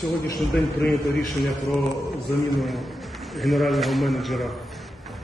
Сьогоднішній день прийнято рішення про заміну генерального менеджера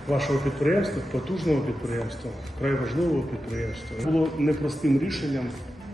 вашого підприємства, потужного підприємства, вкрай важливого підприємства. Було непростим рішенням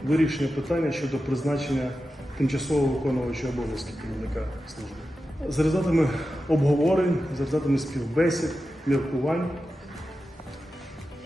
вирішення питання щодо призначення тимчасово виконувача обов'язків керівника служби. За результатами обговорень, за результатами співбесід, міркувань,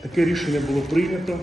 Таке рішення було прийнято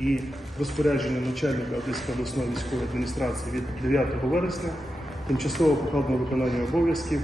і розпорядження начальника Одеської обласної військової адміністрації від 9 вересня тимчасово покладено виконання обов'язків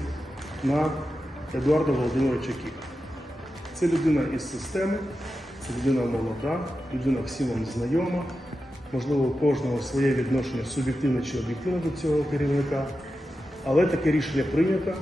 на Едуарда Володимировича Кіка. Це людина із системи, це людина молода, людина всім вам знайома. Можливо, у кожного своє відношення суб'єктивне чи об'єктивне до цього керівника. Але таке рішення прийнято.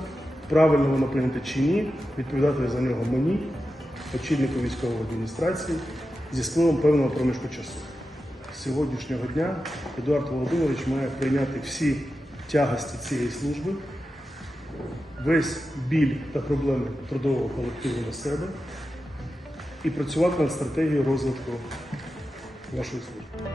Правильно воно прийнято чи ні, відповідати за нього мені, очільнику військової адміністрації, зі спливом певного проміжку часу. З сьогоднішнього дня Едуард Володимирович має прийняти всі тягості цієї служби, весь біль та проблеми трудового колективу на себе і працювати над стратегією розвитку вашої служби.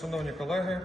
Шановні колеги,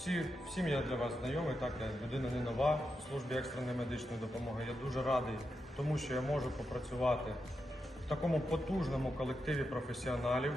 всі, всім я для вас знайомий, так я людина не нова в службі екстреної медичної допомоги. Я дуже радий, тому що я можу попрацювати в такому потужному колективі професіоналів,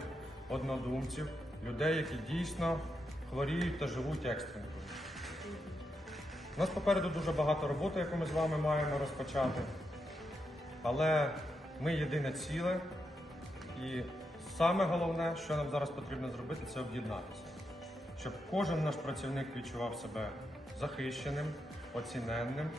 однодумців, людей, які дійсно хворіють та живуть екстренкою. У нас попереду дуже багато роботи, яку ми з вами маємо розпочати. Але ми єдине ціле, і саме головне, що нам зараз потрібно зробити, це об'єднатися. Щоб кожен наш працівник відчував себе захищеним, оціненним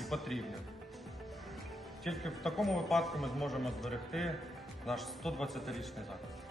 і потрібним. Тільки в такому випадку ми зможемо зберегти наш 120-річний заклад.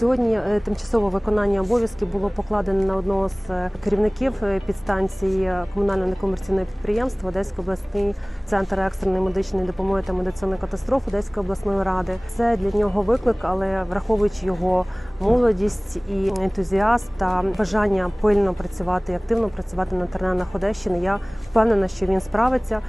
Сьогодні е, тимчасове виконання обов'язків було покладено на одного з е, керівників е, підстанції комунального некомерційного підприємства Одеський обласний центр екстреної медичної допомоги та медицини катастроф Одеської обласної ради. Це для нього виклик, але враховуючи його молодість і ентузіазм та бажання пильно працювати активно працювати на теренах Одещини, я впевнена, що він справиться.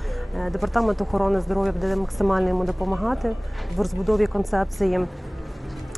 Департамент охорони здоров'я буде максимально йому допомагати в розбудові концепції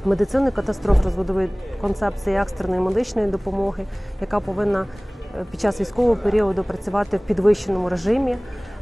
медицини катастроф, розводової концепції екстреної медичної допомоги, яка повинна е, під час військового періоду працювати в підвищеному режимі,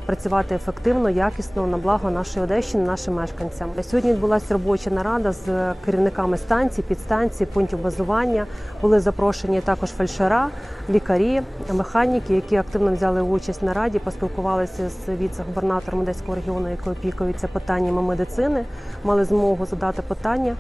працювати ефективно, якісно на благо нашої Одещини, нашим мешканцям. Сьогодні відбулася робоча нарада з керівниками станцій, підстанцій, пунктів базування. Були запрошені також фельдшера, лікарі, механіки, які активно взяли участь на раді, поспілкувалися з віце-губернатором Одеського регіону, який опікується питаннями медицини, мали змогу задати питання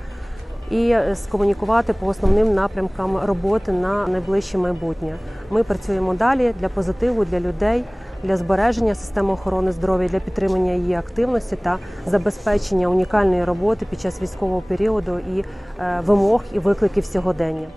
і е, скомунікувати по основним напрямкам роботи на найближче майбутнє. Ми працюємо далі для позитиву, для людей, для збереження системи охорони здоров'я, для підтримання її активності та забезпечення унікальної роботи під час військового періоду і е, вимог і викликів сьогодення.